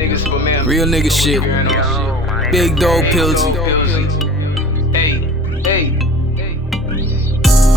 niggas for me. Real nigga shit. Big dog pills.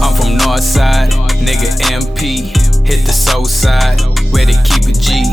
I'm from Northside, nigga MP. Hit the south side, where they keep a G.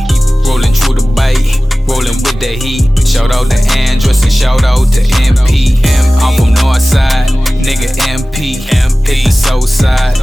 Rolling through the bite, rolling with the heat. Shout out to Andros and shout out to MP. I'm from Northside, nigga MP. Hit the south side,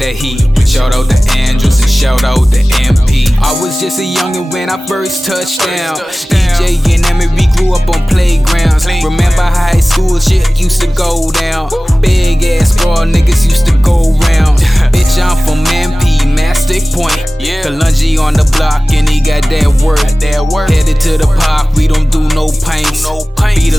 the heat. Shout out to Andros and shout out to MP. I was just a youngin' when I first touched down. DJ and Emmy, we grew up on playgrounds. Remember high school shit used to go down. Big ass bra niggas used to go round. Bitch, I'm from MP, Mastic Point. Yeah. Kalungi on the block and he got that work. That work. Headed to the park, we don't do no pints. No pints. Beat a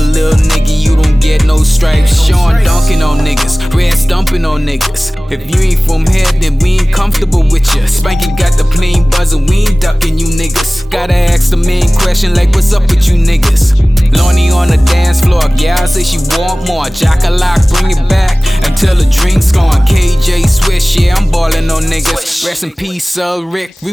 little nigga, you don't get no stripes. Sean dunking on niggas, red stumping on niggas. If you ain't from here, then we ain't comfortable with ya. Spanky got the plane buzzing, we ain't ducking you niggas. Gotta ask the main question, like, what's up with you niggas? Lonnie on the dance floor, yeah, I say she want more. Jack a lock, bring it back until the drink's gone. KJ Swish, yeah, I'm ballin' on niggas. Rest in peace, Sir Rick, we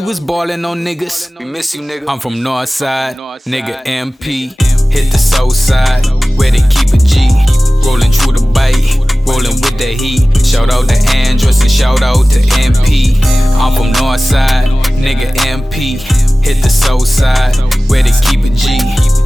was ballin' on niggas. We miss you, nigga. I'm from Northside, nigga MP. Hit the south side, where they keep it G. Rolling through the bite, rolling with the heat. Shout out to Andros and shout out to MP. I'm from Northside, nigga MP. Hit the south side, where they keep a G.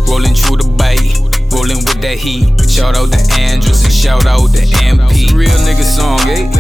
Rolling through the bite, rolling with the heat. Shout out to Andros and shout out to MP. Real nigga song, eh?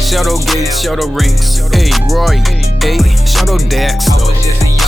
Shout out Gates, shout out Rinks. Hey, Roy, hey, shout out Dax.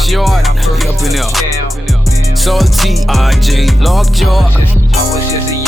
Short, up in there. Salty, RJ, Lockjaw. I was just a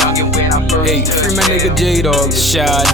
Hey, free my nigga J Dog, Shad.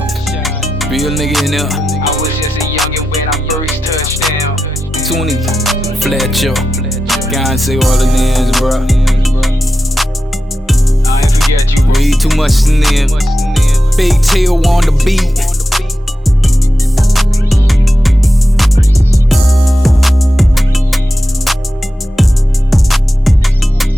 Real nigga in there. I was just a youngin' when I first touched down. Tony, Fletcher. Can't say all the names, bro. I ain't forget you. Way too much name. Big tail on the beat.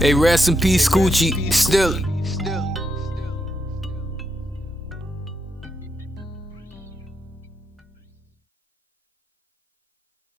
Hey, rest in peace, Coochie. Still,